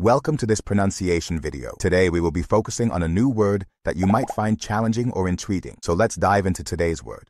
Welcome to this pronunciation video. Today we will be focusing on a new word that you might find challenging or intriguing. So let's dive into today's word.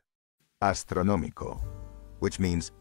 Astronómico, which means,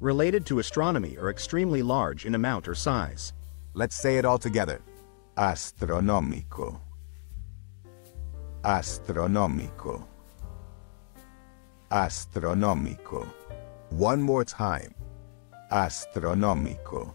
related to astronomy or extremely large in amount or size. let's say it all together. Astronómico. Astronómico. Astronómico. One more time. Astronómico.